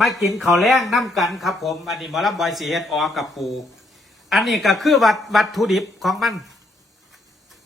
มากินข้าวแรงน้ำกันครับ ผม อันนี้หมอลำบอยสีเฮ็ดออกับปู อันนี้ก็คือวัตวัตถุดิบของมัน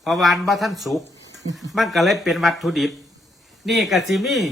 เพราะวาอันว่าท่านสุก มันก็เลยเป็นวัตถุดิบ นี่กะซิมี่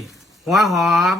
หัวหอม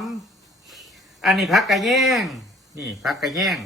อันนี้ผักกระแยงนี่ผักกระแยง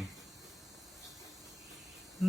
อื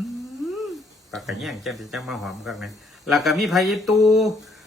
มผักกระแยงจังสิจังมาหอมกันไหมแล้วก็มีพายิตู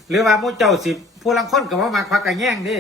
หรือว่ามูเจ้าสิผู้ลังคนกับว่ามาผักกระแยงดิ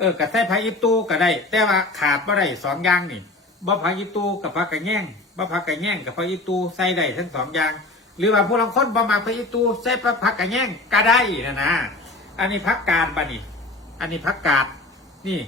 เออกระใส่พายิตูก็ได้ แต่ว่าขาดบ่ได้สองอย่างนี่บ่พายิตูกับผักกระแยงบ่ผักกระแยงกับพายิตูใส่ได้ทั้งสองอย่าง หรือว่าผู้ลังคนบ่มาพายิตูใส่ผักกระแยงก็ได้นะนะอันนี้ผักกาดปะนี่ อันนี้ผักกาดนี่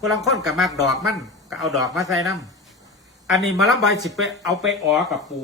พลังคนกับมากดอกมันก็เอาดอกมาใส่น้ำอันนี้มะละใบสิไปเอาไปอ๋อกับปู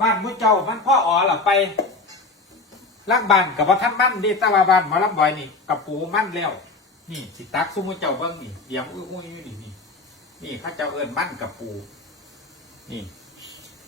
บ้านมุ้เจ้ามันพ่ออ๋อหรอไปล่างบ้านกับว่าท่านมั่นดีตะวาบ้านมะละใบนี่กับปูมั่นแล้ว นี่สิตักซุ้มเจ้าเบิ้งนี่เดียงอุ้ยอุ้ยนี่นี่นี่ข้าเจ้าเอิญมั่นกับปู นี่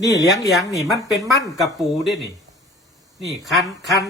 นี่เลี้ยงเลี้ยงนี่ มันเป็นมั่นกับปูด้วยนี่ นี่คันคัน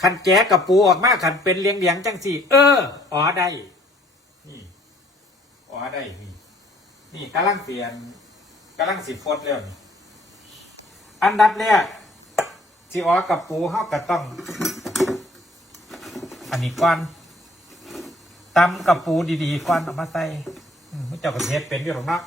คันแก้กับปูออกมาคันเป็นเลี้ยงเลี้ยงจังสี่ เอออ๋อได้นี่อ๋อได้นี่นี่กำลังเปลี่ยนกำลังสิฟดแล้วนี่อันดับแรกที่อ๋อกับปูเขาก็ต้อง อันนี้ก้อน ตำกับปูดีๆก้อนเออกมาใส่อืมมันเจ้าก็เฮ็ดเป็นอยู่หรอกเนาะ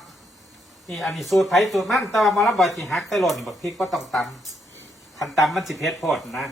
นี่อันนี้สูตรไผ่สูตรมันแต่ว่ามาแล้วบ่อยสิหักใส่โหลดนี่บักพริกก็ต้องตำคันตำมันสิเผ็ดโพดนะ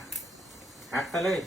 หักไปเลย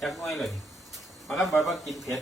จักหน้อยเลยมาแล้วบอกว่ากินเผ็ด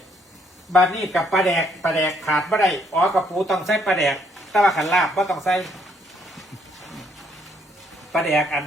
บานนี้กับปลาแดกปลาแดกขาดไม่ได้อ๋อกับปูต้องใส่ปลาแดกแต่ว่าขันลาบว่าต้องใส่ปลาแดกอัน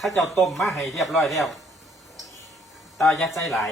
ถ้าเจ้าต้มมาให้เรียบร้อยแล้วตายัดใส่หลาย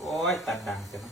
โอ้ย ตันดังจัง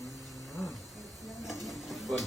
อืมเบิ่ง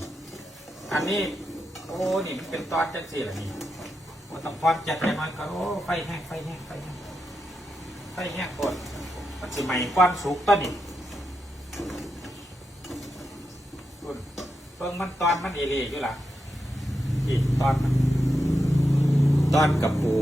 อันนี้ โอ้ นี่มันเป็นตอนจังสี่ละนี่มันต้องพอมจัดให้มันก็โอ้ไฟแห้งไฟแห้งไฟแห้งไฟแห้งก่อนมันสิใหม่ความสุกต้นนี่รุ่นเพิ่งมันตอนมันเอเล่อยู่ล่ะอีกตอนมันตอนกับปู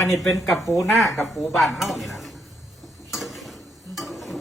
อันนี้เป็นกับปูหน้ากับปูบ้านเฮ้านี่นะ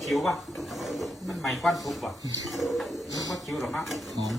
คิวปะมันใหม่ความสุกปะมันก็คิวหรอกมั้งหอม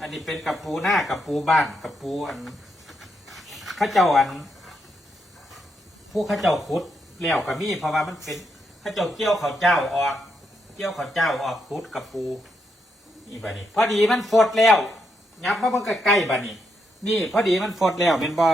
อันนี้เป็นกับปูหน้ากับปูบ้านกับปูอันเข้าเจ้าอัน ผู้เข้าเจ้าขุดแล้วกับมีเพราะว่ามันเป็นเข้าเจ้าเกี่ยวข้าวเจ้าออกเกี่ยวข้าวเจ้าออกขุดกับปูนี่บานี้พอดีมันฟดแล้วยับมาเพิ่งใกล้ๆบานี้ นี่พอดีมันฟดแล้วเป็นบอ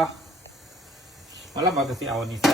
มาแล้วมาก็สิเอาอันนี้ใส่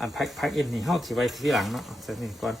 อันพักพักเอ็นนี่เฮาสิไว้ที่หลังเนาะเอาใส่นี่ก่อน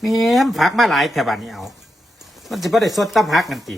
แม่มผักมาหลายแถวบ้านนี้เอา มันจะไม่ได้สดตั้มผักกันตี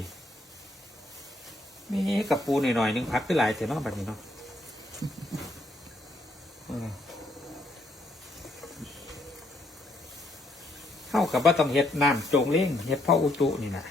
ม่กับปูหน่อยๆหนึงผักได้หลายแถวเนาะแบบนี้เนาะเออเข้า กับว่าต้องเฮ็ดน้ำโจงเล้งเฮ็ดพ่ออุตุนี่นะ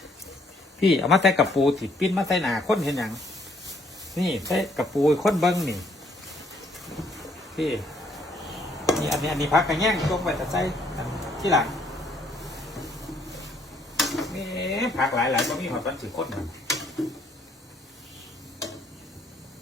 พี่เอามาใส่กับปูสิปิ้นมาใส่หนาค้นเห็นหยังนี่ใส่กับปูค้นเบิ้งนี่ พี่นี่อันนี้อันนี้พักกันแย่งจงไว้แต่ใส่ที่หลังนี่ผักหลายหลายก็มีหอดปันสิคนน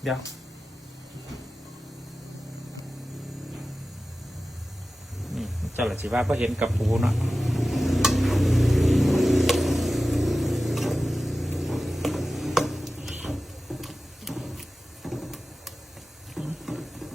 เดี๋ยวนี่เจ้าหละสิว่าพอเห็นกับปูเนาะ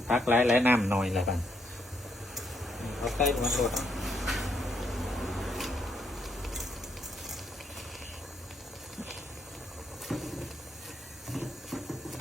พักหลายหลายๆน้ำหน่อยละกันเขาใส่มันโดด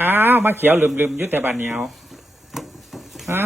อ้าวมาเขียวลืมๆอยุทธบานเหนียวฮะ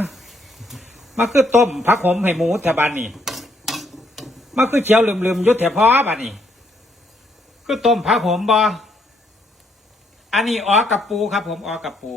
มาคือต้มผักขมให้หมูแถวบานนี่มาคือเขียวลืมๆอยุทธพอบานนี่คือต้มผักขมบออันนี้ออกกับปูครับ ผมออกกับปู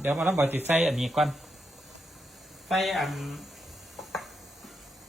เดี๋ยวมาต้องบอกติดใส่อันนี้ก่อน ใส่อัน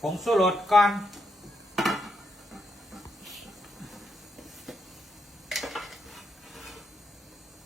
ผงสูรสก่อน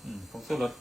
อืมผงสู้รถ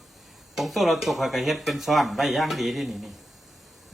ผงสู้รถตกกระเฮ็ดเป็นซ้อนไว้อย่างดีที่นี่นี่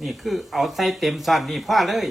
นี่คือเอาใส่เต็มซ้อนนี่พ่อเลย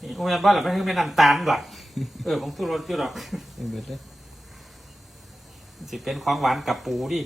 นี่โอ้ยบ้านหรือไม่คือไม่น้ำตาลหรอกเออผมสู้รถอยู่หรอกเอาเบิดเลยสิเป็นของหวานกับปูดิ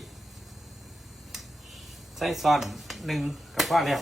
ใส่ซ่อนหนึ่งกับพ่อแล้ว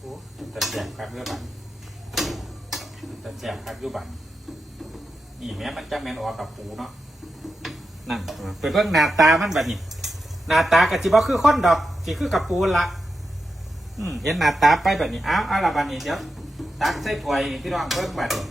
โอ้แจกครับเรื่องบันแต่แจกครับยุบันนี่แม้มันจะแมนออกกับปูเนาะนั่นไปเบิ่งหน้าตามันแบบนี้หน้าตากะจิบ่คือค้นดอกจิคือกับปูละอืมเห็นหน้าตาไปแบบนี้อ้าวเอาละบันนี้เดี๋ยวตักใส่ถ้วยนี่พี่น้องเบิ่งบัดนี้